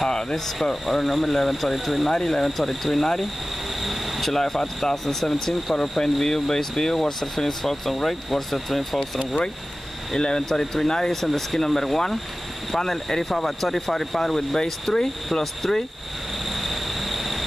Uh, this is order number 113390, 113390. July 5, 2017, color paint view, base view, Worcester finish Folsom rate, Worcester twin Folsom rate, 113390 is in the skid number 1. Panel 85 by 35 panel with base 3 plus 3.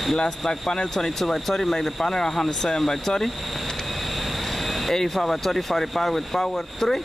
Glass back panel 22 by 30, make the panel 107 by 30. 85 by 35 panel with power 3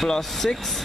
plus 6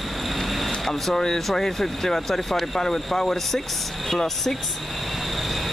I'm sorry, it's right here 53 by 35 panel with power 6 plus 6.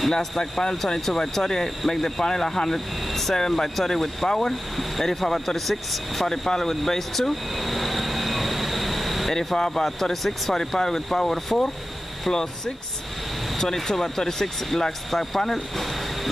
Glass back panel 22 by 30, make the panel 107 by 30 with power. 85 by 36, 40 panel with base 2. 85 by 36, 40 panel with power 4 plus 6. 22 by 36 glass back panel,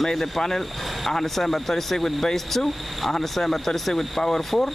make the panel 107 by 36 with base 2. 107 by 36 with power 4.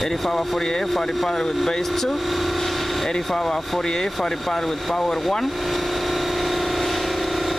85 by 48, 40 panel with base 2. 85 48 40 panel with power 1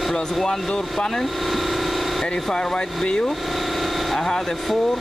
plus one door panel 85 right view I have the four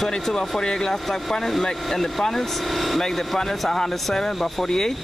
22 by 48 glass back panel make and the panels make the panels 107 by 48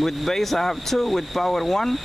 with base I have two with power 1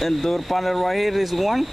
and door panel right here is one.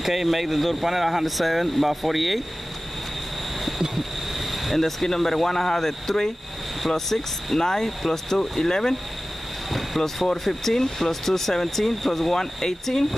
Okay make the door panel 107 by 48 and the skid number one I have the three plus 6, 9, plus 2, 11, plus 4, 15, plus 2, 17, plus 1, 18.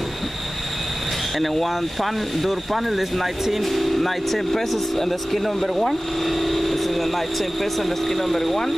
And then one panel, door panel is 19, 19 pesos and the skid number one. This is the 19 pesos and the skid number one.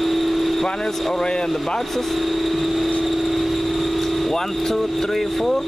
Panels already in the boxes. 1, 2, 3, 4,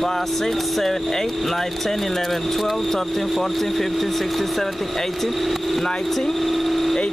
5, 6, 7, 8, 9, 10, 11, 12, 13, 14, 15, 16, 17, 18, 19.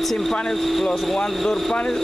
18 panels plus one door panel.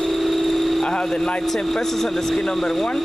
I have the 19 pesos and the skid number one.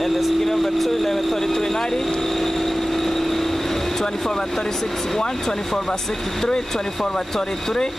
And the skid number two, 1133.90. 24 by 36 1, 24 by 63, 24 by 33,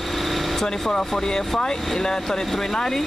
24 by 48 5, 1133.90.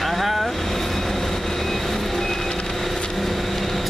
I have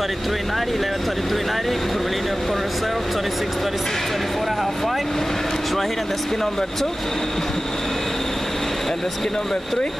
3390, 113390, curvilinear corner 0, 26, 36, 24, I have 5. It's right here in the skid number 2. And the skid number 3.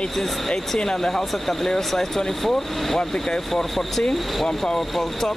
18, 18 on the house of Candelaria size 24, 1 PK 414, 1 power pole top,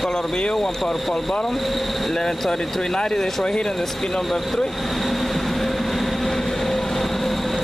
color view, 1 power pole bottom, 113390, this right here in the skid number 3.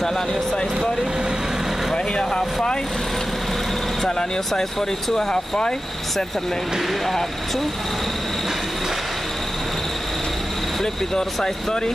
Talanio size 30, right here have 5. Talanio size 42, I have 5. Center view, I have 2. Flippy door size 30.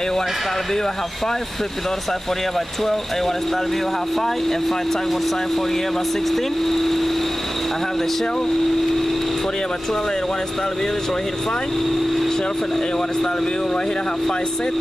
A1 style view, I have 5. Flippy door size 48 by 12. A1 style view, I have 5. And 5 type size 48 by 16. I have the shell 48 by 12. A1 style view is right here 5. Shelf and A1 style view right here, I have 5 set.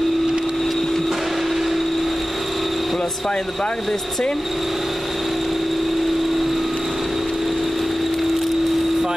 Plus 5 in the back, this 10.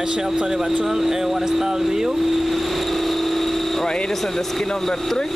20 by 12 and one style view. Right here is the skid number 3.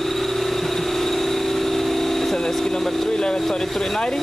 It's in the skid number 3, 113390.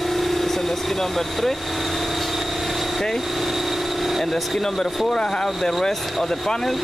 It's in the skid number 3. Okay. And the skid number 4, I have the rest of the panel.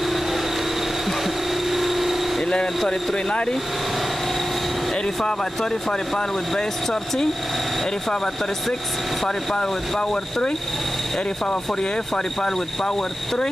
113390. 85 by 30, 40 panel with base 13. 85 by 36, 40 panel with power 3. 85 by 48, 40 panel with power 3.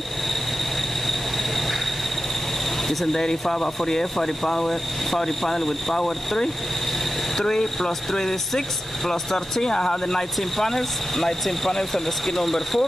This is the 85 by 48, 40 power, 40 panel with power 3. 3 plus 3 is 6, plus 13, I have the 19 panels. 19 panels on the skid number 4.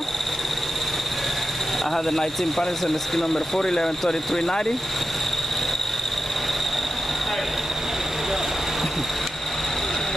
I have the 19 panels on the skid number 4, 113390.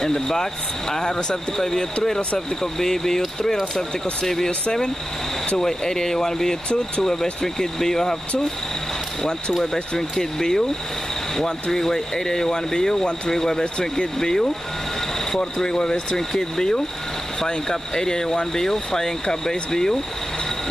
In the box. I have receptacle BU3, receptacle BU3, receptacle CBU7, two-way 88 BU2, two-way base string kit BU I have two, one two-way base string kit BU, one three-way 881 BU, one three-way base string kit BU, four three-way base string kit BU, five cap 881 BU, five cap base BU,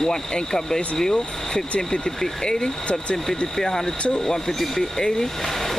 one cap base BU, 15 PTP 80, 13 PTP 102, one PTP 80,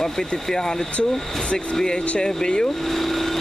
one PTP 102, six VHF BU,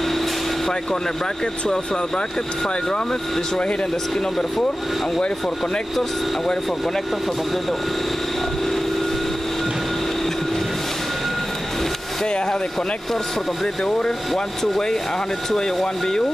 5 corner bracket, 12 flat bracket, 5 grommet. This right here in the skid number 4. I'm waiting for connectors. I'm waiting for connectors for complete the Okay, I have the connectors for complete the order. One two-way, 121 BU.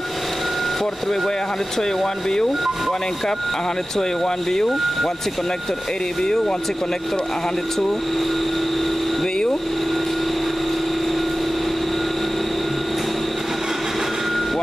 Four three-way, 121 BU. One end cap, 121 BU. One T connector, 80 BU. One T connector, 102 BU.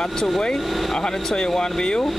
One two-way, 121 BU.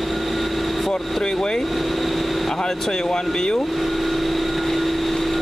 Four three-way, 121 BU.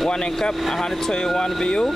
One end cap, 121 BU.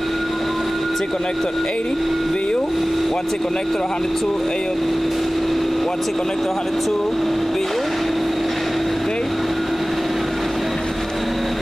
T connector 80 BU. one T connector 102 AO, one T connector 102 BU. Okay.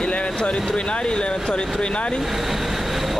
113390, 113390.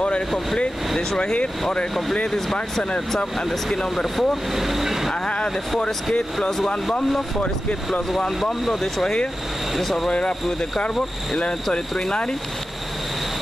Order complete. This right here. Order complete. This box and the top and the skid number four. I have the four skid plus one bundle, four skid plus one bundle. This right here. This already wrapped with the cardboard. 113390.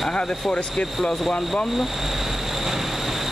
I have the four skid plus one bundle.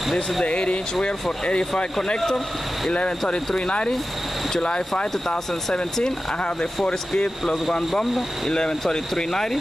This is the 80 inch wheel for 85 connector, 1133.90, July 5, 2017. I have the 4 skid plus one bundle, 1133.90.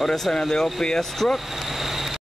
Order sent the OPS truck.